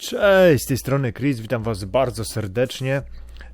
Cześć, z tej strony Chris, witam was bardzo serdecznie.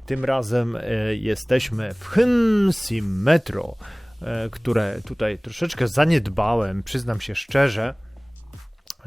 Tym razem e, jesteśmy w Hymsi Metro, e, które tutaj troszeczkę zaniedbałem, przyznam się szczerze,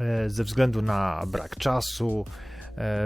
e, ze względu na brak czasu.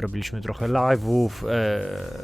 Robiliśmy trochę live'ów,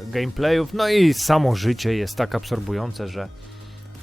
gameplayów, no i samo życie jest tak absorbujące, że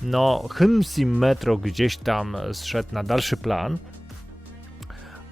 no Hymsi Metro gdzieś tam zszedł na dalszy plan.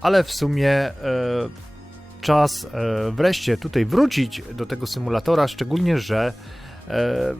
Ale w sumie czas e, wreszcie tutaj wrócić do tego symulatora, szczególnie, że e,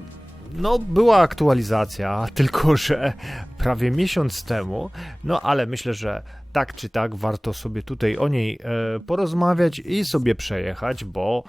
no, była aktualizacja, tylko że prawie miesiąc temu, no ale myślę, że tak czy tak warto sobie tutaj o niej e, porozmawiać i sobie przejechać, bo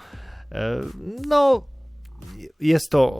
no jest to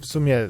w sumie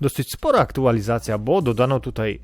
dosyć spora aktualizacja, bo dodano tutaj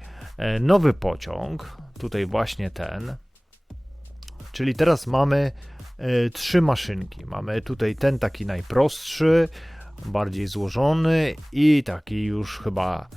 nowy pociąg, tutaj właśnie ten, czyli teraz mamy e, trzy maszynki. Mamy tutaj ten taki najprostszy, bardziej złożony i taki już chyba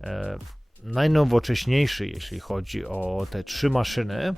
e, najnowocześniejszy, jeśli chodzi o te trzy maszyny.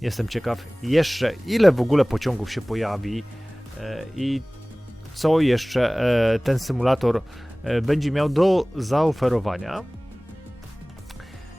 Jestem ciekaw jeszcze, ile w ogóle pociągów się pojawi e, i co jeszcze ten symulator będzie miał do zaoferowania.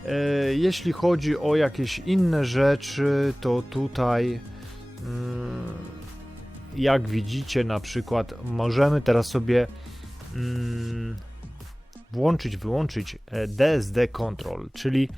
E, Jeśli chodzi o jakieś inne rzeczy, to tutaj mm, jak widzicie na przykład możemy teraz sobie mm, włączyć, wyłączyć e, DSD Control, czyli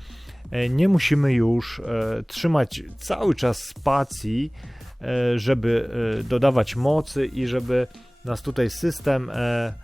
e, nie musimy już e, trzymać cały czas spacji, e, żeby e, dodawać mocy i żeby nas tutaj system e,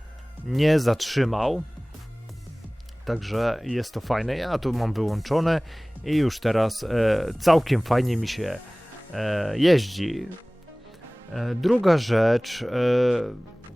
nie zatrzymał. Także jest to fajne. Ja tu mam wyłączone i już teraz e, całkiem fajnie mi się e, jeździ. E, druga rzecz,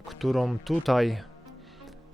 którą tutaj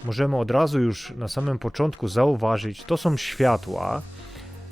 możemy od razu już na samym początku zauważyć, to są światła.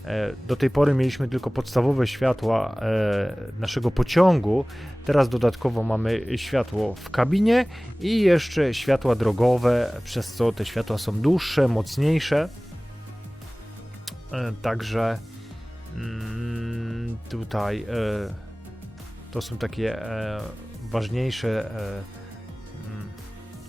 E, Do tej pory mieliśmy tylko podstawowe światła e, naszego pociągu. Teraz dodatkowo mamy światło w kabinie i jeszcze światła drogowe, przez co te światła są dłuższe, mocniejsze. E, Także mm, tutaj to są takie ważniejsze, mm,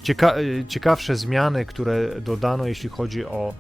cieka ciekawsze zmiany, które dodano, jeśli chodzi o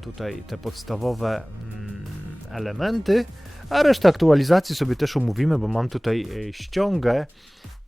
tutaj te podstawowe mm, elementy. A resztę aktualizacji sobie też umówimy, bo mam tutaj e, ściągę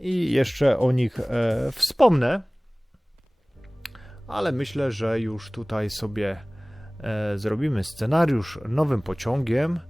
i jeszcze o nich e, wspomnę. Ale myślę, że już tutaj sobie e, zrobimy scenariusz nowym pociągiem.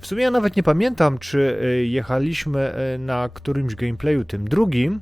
W sumie ja nawet nie pamiętam, czy e, jechaliśmy e, na którymś gameplayu tym drugim,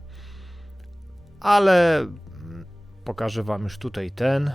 ale mm, pokażę wam już tutaj ten.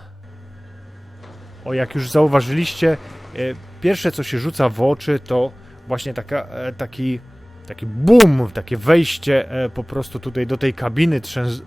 O, jak już zauważyliście, e, pierwsze co się rzuca w oczy to właśnie taka, e, taki, taki boom, takie wejście e, po prostu tutaj do tej kabiny trzęs,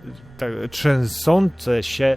trzęsące się.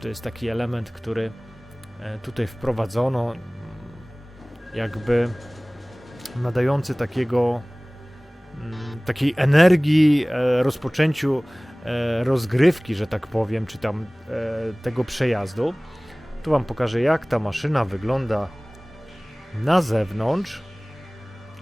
To jest taki element, który tutaj wprowadzono, jakby nadający takiego mm, takiej energii rozpoczęciu rozgrywki, że tak powiem, czy tam e, tego przejazdu. Tu wam pokażę, jak ta maszyna wygląda na zewnątrz.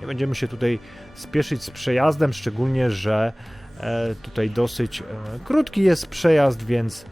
Nie będziemy się tutaj spieszyć z przejazdem, szczególnie, że e, tutaj dosyć e, krótki jest przejazd, więc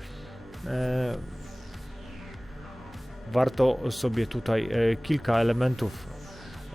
e, warto sobie tutaj e, kilka elementów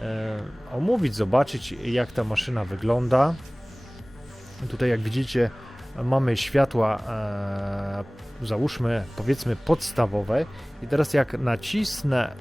e, omówić, zobaczyć jak ta maszyna wygląda. Tutaj jak widzicie mamy światła e, załóżmy powiedzmy podstawowe i teraz jak nacisnę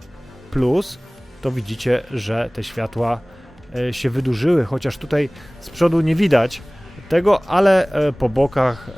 plus to widzicie, że te światła e, się wydłużyły, chociaż tutaj z przodu nie widać tego, ale e, po bokach e,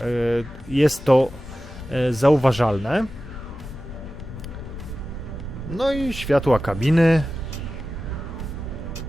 jest to e, zauważalne. No i światła kabiny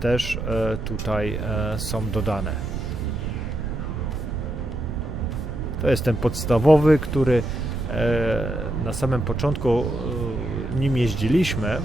też e, tutaj są dodane. To jest ten podstawowy, który e, na samym początku e, nim jeździliśmy.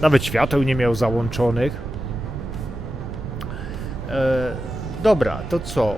Nawet świateł nie miał załączonych. E, dobra, to co?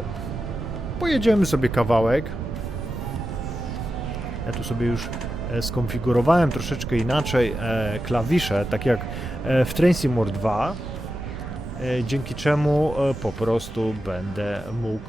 Pojedziemy sobie kawałek. Ja tu sobie już skonfigurowałem troszeczkę inaczej klawisze, tak jak w Train Simulator 2. e, dzięki czemu po prostu będę mógł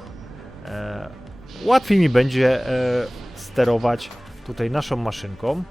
łatwiej mi będzie e, sterować tutaj naszą maszynką.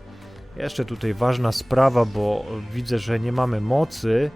Jeszcze tutaj ważna sprawa, bo widzę, że nie mamy mocy.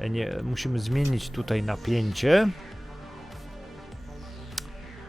E, Nie, musimy zmienić tutaj napięcie.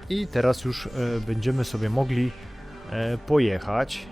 I teraz już e, będziemy sobie mogli e, pojechać.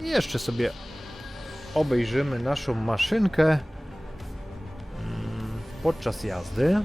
I jeszcze sobie obejrzymy naszą maszynkę mm, podczas jazdy.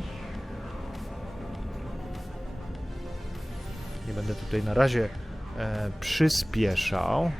Nie będę tutaj na razie e, przyspieszał.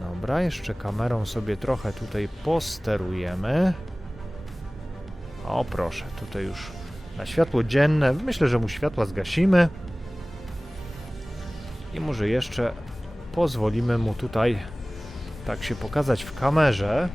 Dobra, jeszcze kamerą sobie trochę tutaj posterujemy. O proszę, tutaj już na światło dzienne. Myślę, że mu światła zgasimy. I może jeszcze pozwolimy mu tutaj tak się pokazać w kamerze.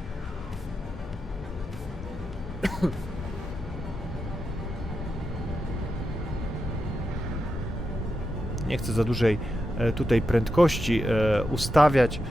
Nie chcę za dużej e, tutaj prędkości e, ustawiać,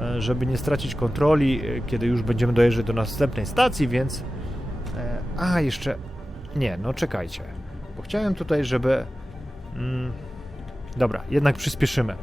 e, żeby nie stracić kontroli, kiedy już będziemy dojeżdżać do następnej stacji, więc... A, jeszcze... Nie, no czekajcie. Bo chciałem tutaj, żeby... Mm, dobra, jednak przyspieszymy.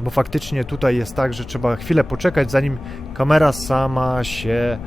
Bo faktycznie tutaj jest tak, że trzeba chwilę poczekać, zanim kamera sama się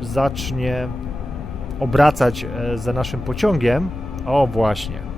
zacznie obracać za naszym pociągiem. O, właśnie.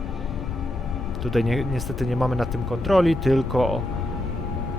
Tutaj nie, niestety nie mamy na tym kontroli, tylko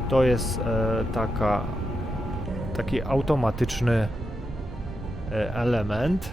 to jest e, taka, taki automatyczny e, element.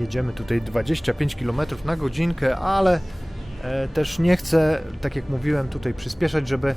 Jedziemy tutaj 25 km na godzinkę, ale e, też nie chcę, tak jak mówiłem, tutaj przyspieszać, żeby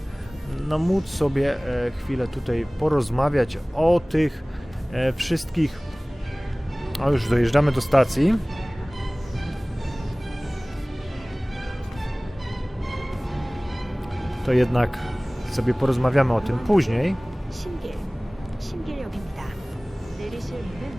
no, móc sobie e, chwilę tutaj porozmawiać o tych e, wszystkich. O, już dojeżdżamy do stacji. To jednak sobie porozmawiamy o tym później. 신길, 신길역입니다. 내리실 문은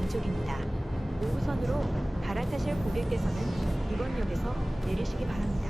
왼쪽입니다. 5호선으로 갈아타실 고객께서는 이번 역에서 내리시기 바랍니다.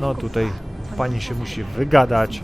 No tutaj pani się musi wygadać.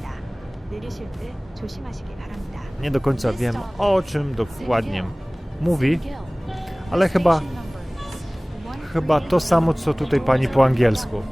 Nie do końca wiem o czym dokładnie mówi, ale chyba chyba to samo co tutaj pani po angielsku.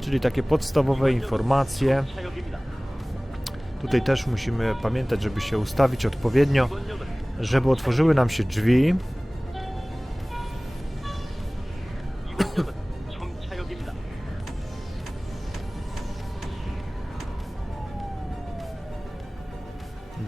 Czyli takie podstawowe informacje. Tutaj też musimy pamiętać, żeby się ustawić odpowiednio, żeby otworzyły nam się drzwi.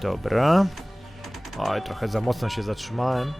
Dobra. Oj, trochę za mocno się zatrzymałem.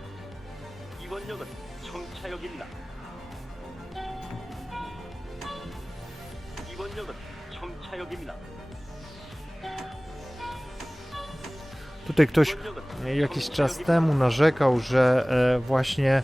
Tutaj ktoś e, jakiś czas temu narzekał, że e, właśnie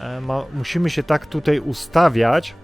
e, ma, musimy się tak tutaj ustawiać,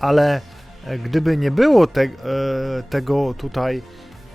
ale gdyby nie było te, tego tutaj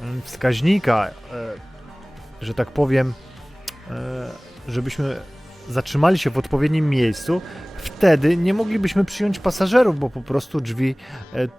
mm, wskaźnika, że tak powiem, żebyśmy zatrzymali się w odpowiednim miejscu, wtedy nie moglibyśmy przyjąć pasażerów, bo po prostu drzwi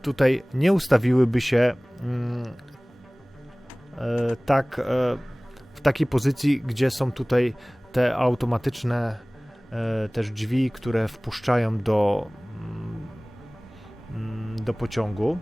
tutaj nie ustawiłyby się mm, tak e, w takiej pozycji, gdzie są tutaj te automatyczne e, też drzwi, które wpuszczają do, mm, do pociągu.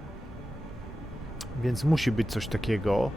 Więc musi być coś takiego,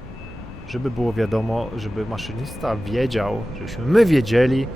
żeby było wiadomo, żeby maszynista wiedział, żebyśmy my wiedzieli,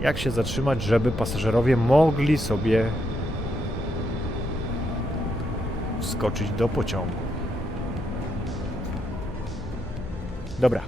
jak się zatrzymać, żeby pasażerowie mogli sobie wskoczyć do pociągu. Dobra.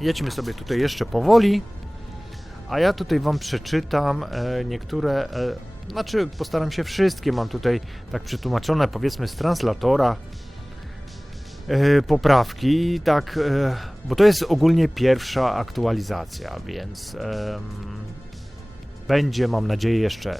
Jedźmy sobie tutaj jeszcze powoli, a ja tutaj Wam przeczytam e, niektóre, e, znaczy postaram się wszystkie, mam tutaj tak przetłumaczone powiedzmy z translatora e, poprawki, tak, bo to jest ogólnie pierwsza aktualizacja, więc będzie mam nadzieję jeszcze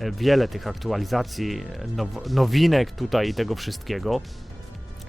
wiele tych aktualizacji, now, nowinek tutaj i tego wszystkiego.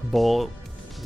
bo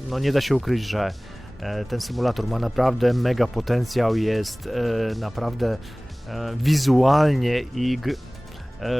no nie da się ukryć, że e, ten symulator ma naprawdę mega potencjał, jest e, naprawdę e, wizualnie i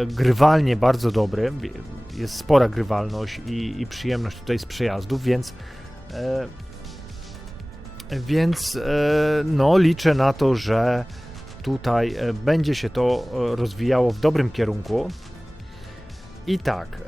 grywalnie bardzo dobry. Jest spora grywalność i, i przyjemność tutaj z przejazdów, więc więc no liczę na to, że tutaj będzie się to rozwijało w dobrym kierunku. I tak,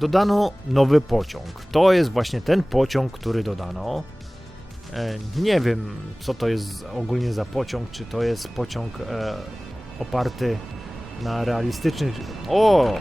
dodano nowy pociąg. To jest właśnie ten pociąg, który dodano. E, Nie wiem, co to jest ogólnie za pociąg, czy to jest pociąg e, oparty na realistycznych. O!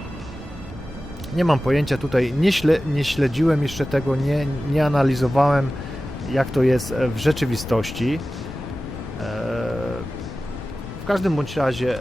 Nie mam pojęcia tutaj, nie, śle, nie śledziłem jeszcze tego, nie, nie analizowałem, jak to jest e, w rzeczywistości. W każdym bądź razie,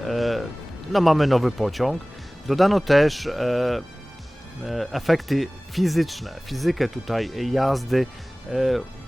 no mamy nowy pociąg. Dodano też E, efekty fizyczne, fizykę tutaj e, jazdy. E,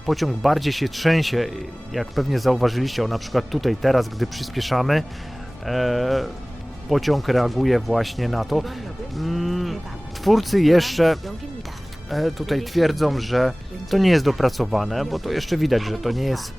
pociąg bardziej się trzęsie, jak pewnie zauważyliście, o na przykład tutaj teraz, gdy przyspieszamy, pociąg reaguje właśnie na to. Mm, twórcy jeszcze tutaj twierdzą, że to nie jest dopracowane, bo to jeszcze widać, że to nie jest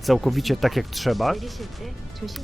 całkowicie tak jak trzeba,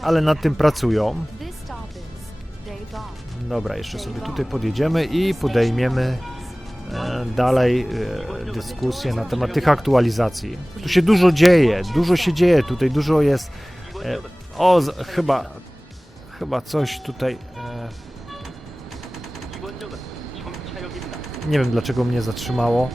ale nad tym pracują. Dobra, jeszcze sobie tutaj podjedziemy i podejmiemy e, dalej e, dyskusję na temat tych aktualizacji. Tu się dużo dzieje, dużo się dzieje tutaj, dużo jest... E, o, chyba... Chyba coś tutaj... Nie wiem dlaczego mnie zatrzymało.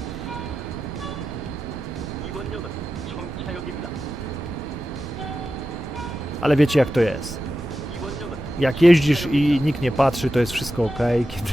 Ale wiecie jak to jest jak jeździsz i nikt nie patrzy, to jest wszystko ok. Kiedy...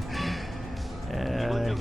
E,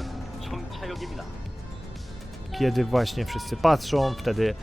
kiedy właśnie wszyscy patrzą, wtedy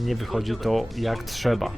nie wychodzi to jak trzeba.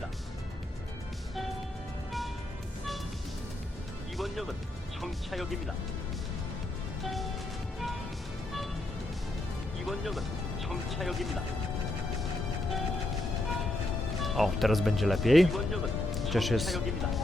O, teraz będzie lepiej. Chociaż jest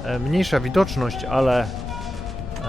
E, mniejsza widoczność, ale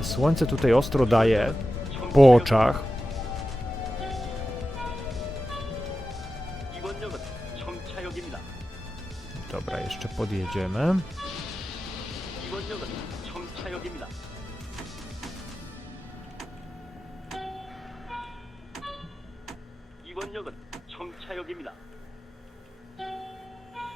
e, słońce tutaj ostro daje po oczach. Dobra, jeszcze podjedziemy.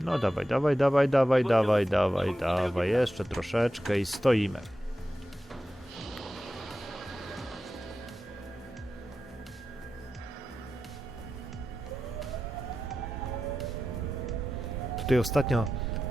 No dawaj, dawaj, dawaj, dawaj, dawaj, dawaj, dawaj, jeszcze troszeczkę i stoimy. Tutaj ostatnio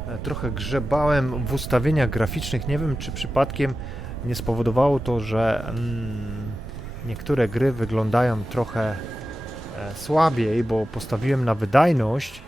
e, trochę grzebałem w ustawieniach graficznych. Nie wiem, czy przypadkiem nie spowodowało to, że mm, niektóre gry wyglądają trochę e, słabiej, bo postawiłem na wydajność.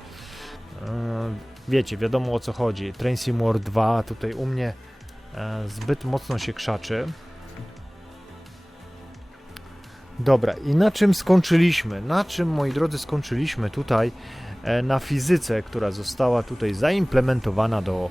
E, Wiecie, wiadomo o co chodzi. Train Simulator 2 tutaj u mnie e, zbyt mocno się krzaczy. Dobra, i na czym skończyliśmy? Na czym, moi drodzy, skończyliśmy tutaj e, na fizyce, która została tutaj zaimplementowana do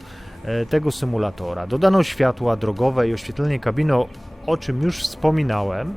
tego symulatora. Dodano światła drogowe i oświetlenie kabiny, o czym już wspominałem.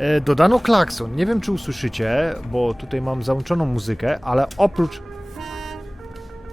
E, Dodano klakson. Nie wiem, czy usłyszycie, bo tutaj mam załączoną muzykę, ale oprócz.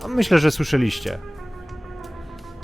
Myślę, że słyszeliście.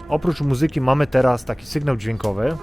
Oprócz muzyki mamy teraz taki sygnał dźwiękowy.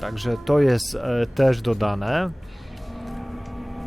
Także to jest e, też dodane.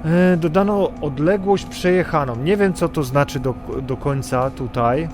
E, dodano odległość przejechaną. Nie wiem, co to znaczy do, do końca tutaj.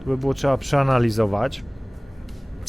Tu by było trzeba przeanalizować.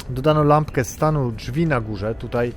Dodano lampkę stanu drzwi na górze. Tutaj,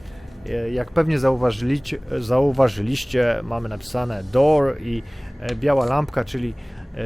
e, jak pewnie zauważyliście, zauważyliście mamy napisane door i e, biała lampka, czyli e,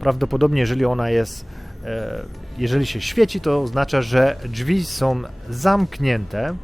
prawdopodobnie, jeżeli ona jest, jeżeli się świeci, to oznacza, że drzwi są zamknięte.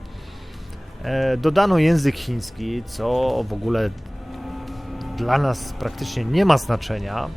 Dodano język chiński, co w ogóle dla nas praktycznie nie ma znaczenia.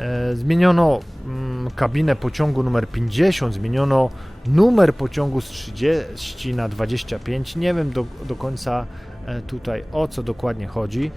E, Zmieniono mm, kabinę pociągu numer 50, zmieniono numer pociągu z 30 na 25. Nie wiem do, do końca e, tutaj o co dokładnie chodzi.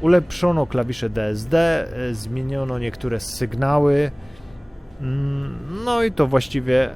Ulepszono klawisze DSD, e, zmieniono niektóre sygnały. Mm, No i to właściwie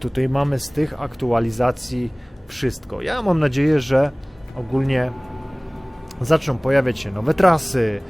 tutaj mamy z tych aktualizacji wszystko. Ja mam nadzieję, że ogólnie zaczną pojawiać się nowe trasy,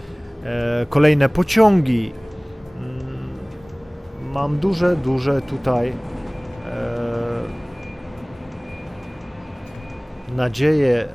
kolejne pociągi. Mm, Mam duże, duże tutaj e, nadzieje,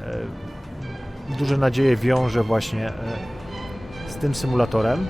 e, duże nadzieje wiąże właśnie e, z tym symulatorem.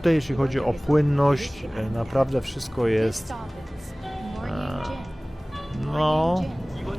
tutaj jeśli chodzi o płynność, e, naprawdę wszystko jest e, no,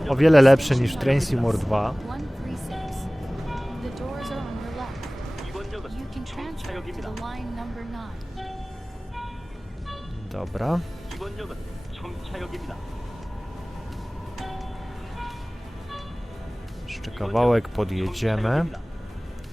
o wiele lepsze niż w Train 2. Dobra. Jeszcze kawałek podjedziemy.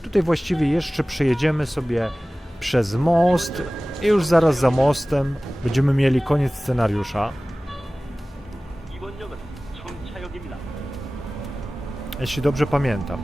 Tutaj właściwie jeszcze przejedziemy sobie przez most i już zaraz za mostem będziemy mieli koniec scenariusza. Jeśli dobrze pamiętam.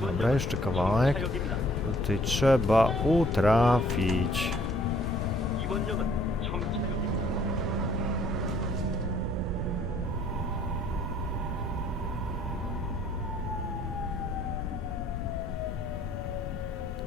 Dobra, jeszcze kawałek. Tutaj trzeba utrafić.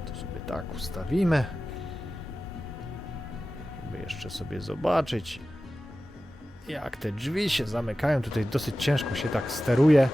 To sobie tak ustawimy. By jeszcze sobie zobaczyć, jak te drzwi się zamykają. Tutaj dosyć ciężko się tak steruje.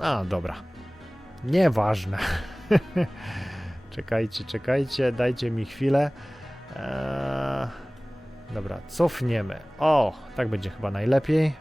A, dobra. Nieważne. czekajcie, czekajcie, dajcie mi chwilę. Eee, dobra, cofniemy. O, tak będzie chyba najlepiej.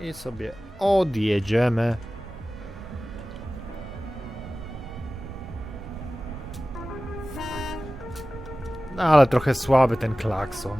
I sobie odjedziemy. No ale trochę słaby ten klakson.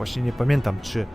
Właśnie nie pamiętam, czy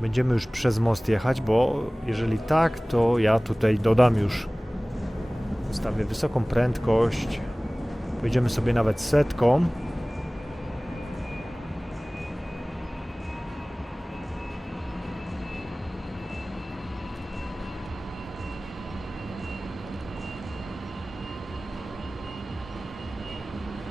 będziemy już przez most jechać, bo jeżeli tak, to ja tutaj dodam już ustawię wysoką prędkość. Pojedziemy sobie nawet setką.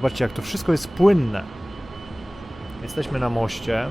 Zobaczcie, jak to wszystko jest płynne. Jesteśmy na moście.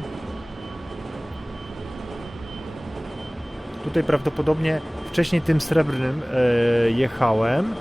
Tutaj prawdopodobnie wcześniej tym srebrnym e, jechałem.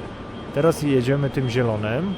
Teraz jedziemy tym zielonym.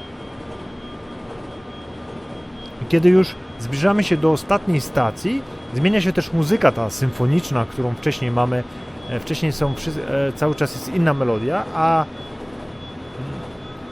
I Kiedy już zbliżamy się do ostatniej stacji, zmienia się też muzyka ta symfoniczna, którą wcześniej mamy. E, Wcześniej są e, cały czas jest inna melodia, a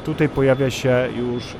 tutaj pojawia się już e,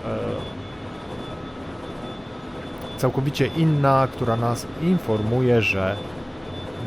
całkowicie inna, która nas informuje, że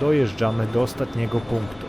dojeżdżamy do ostatniego punktu.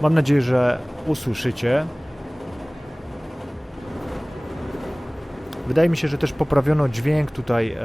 Mam nadzieję, że usłyszycie. Wydaje mi się, że też poprawiono dźwięk tutaj e,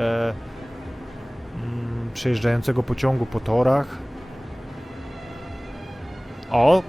mm, przejeżdżającego pociągu po torach. O!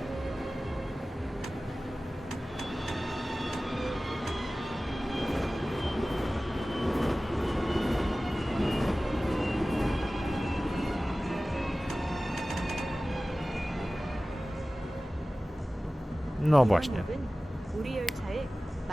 No właśnie.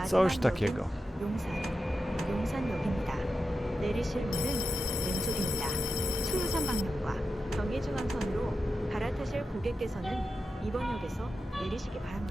Coś takiego.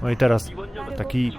No i teraz taki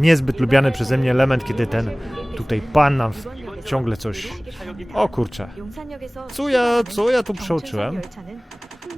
niezbyt lubiany przeze mnie element, kiedy ten tutaj pan nam ciągle coś... O kurczę. Co ja, co ja tu przeoczyłem?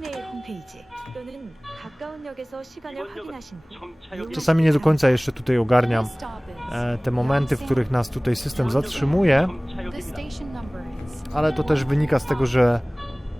열차는 홈레일 홈페이지 또는 가까운 역에서 시간을 이번 역은 확인하신 후 청차역입니다. Czasami nie do końca jeszcze tutaj ogarniam This stop e, te momenty, w których nas tutaj system zatrzymuje, The 정차역입니다. station number is. ale to też wynika z tego, że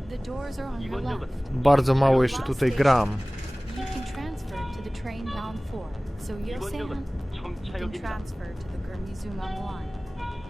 The doors are on your 이번 역은 left. bardzo mało jeszcze tutaj gram. You can transfer to the train bound for 이번 Seoyeosan. 역은 You can 정차역입니다. transfer to the Gurmizumam line.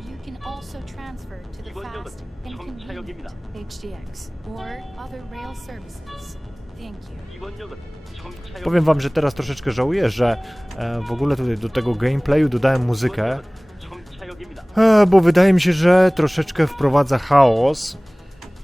You can also transfer to the 이번 역은 fast and convenient 정차역입니다. HDX or other rail services. Thank you. 이번 역은 정차역. Powiem wam, że teraz troszeczkę żałuję, że e, w ogóle tutaj do tego gameplayu dodałem muzykę, 정차역입니다. e, bo wydaje mi się, że troszeczkę wprowadza chaos,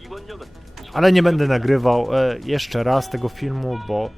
이번 역은 ale nie będę nagrywał e, jeszcze raz tego filmu, bo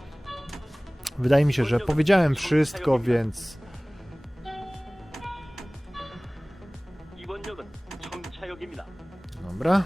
wydaje mi się, że powiedziałem wszystko, więc Dobra.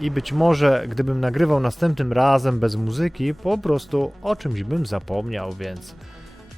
I być może, gdybym nagrywał następnym razem bez muzyki, po prostu o czymś bym zapomniał, więc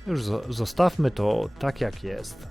już zo- zostawmy to tak jak jest.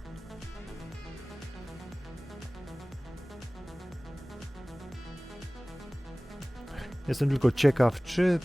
Jestem tylko ciekaw, czy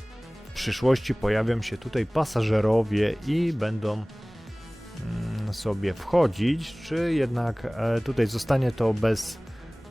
w przyszłości pojawią się tutaj pasażerowie i będą mm, sobie wchodzić, czy jednak e, tutaj zostanie to bez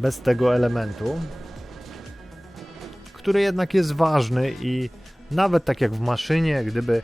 bez tego elementu, który jednak jest ważny i nawet tak jak w maszynie, gdyby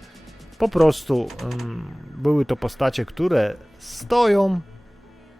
po prostu ym, były to postacie, które stoją,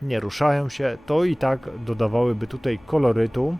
nie ruszają się, to i tak dodawałyby tutaj kolorytu.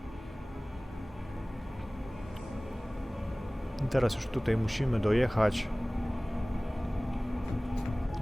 I teraz już tutaj musimy dojechać.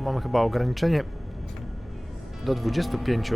Mamy chyba ograniczenie do 25.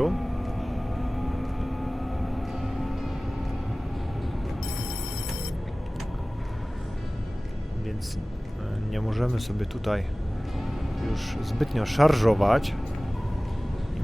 więc e, nie możemy sobie tutaj już zbytnio szarżować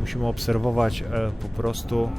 musimy obserwować e, po prostu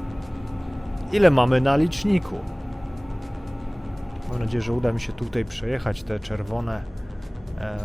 ile mamy na liczniku. Mam nadzieję, że uda mi się tutaj przejechać te czerwone e,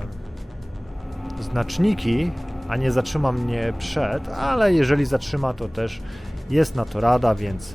znaczniki, a nie zatrzyma mnie przed, ale jeżeli zatrzyma, to też jest na to rada, więc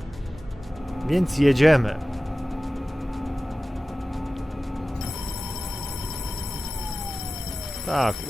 więc jedziemy.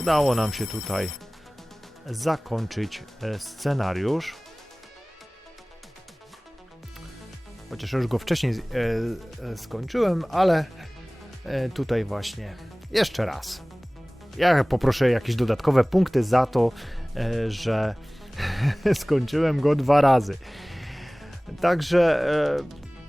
Udało nam się tutaj zakończyć e, scenariusz. Chociaż już go wcześniej e, e, skończyłem, ale tutaj właśnie jeszcze raz. Ja poproszę jakieś dodatkowe punkty za to, że skończyłem go dwa razy. Także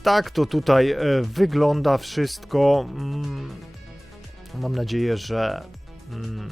tak to tutaj wygląda wszystko. Mm, Mam nadzieję, że mm,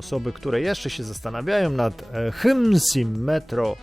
osoby, które jeszcze się zastanawiają nad e, Hymsim Metro,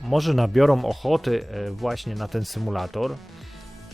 może nabiorą ochoty e, właśnie na ten symulator,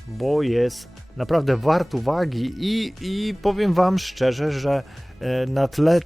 bo jest naprawdę wart uwagi i, i powiem Wam szczerze, że e, na tle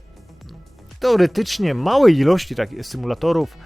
teoretycznie małej ilości takich symulatorów,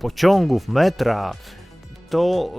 pociągów, metra, to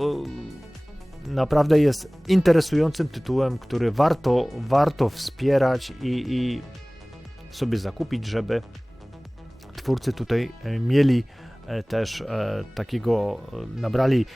naprawdę jest interesującym tytułem, który warto, warto wspierać i, i sobie zakupić, żeby twórcy tutaj e, mieli e, też e, takiego, nabrali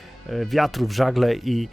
wiatru w żagle i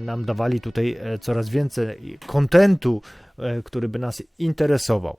nam dawali tutaj coraz więcej kontentu, który by nas interesował.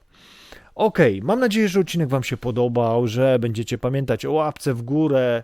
Ok, mam nadzieję, że odcinek Wam się podobał, że będziecie pamiętać o łapce w górę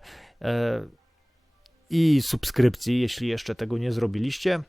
i subskrypcji, jeśli jeszcze tego nie zrobiliście.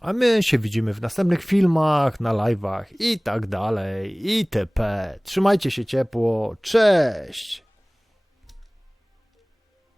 A my się widzimy w następnych filmach, na live'ach i tak dalej, itp. Trzymajcie się ciepło, cześć!